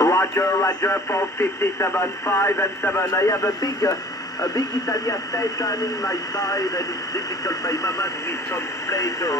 Roger, Roger, 457, 5 and 7. I have a big, uh, a big Italia station in my side and it's difficult by moment with some later.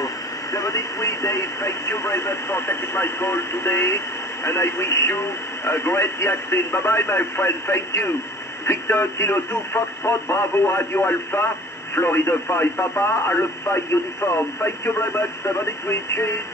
73 days, thank you very much for taking my call today and I wish you a great vaccine. Bye-bye, my friend, thank you. Victor Kilo 2, Foxtrot, Bravo, Radio Alpha, Florida 5, Papa, Alpha Uniform. Thank you very much, 73, cheers.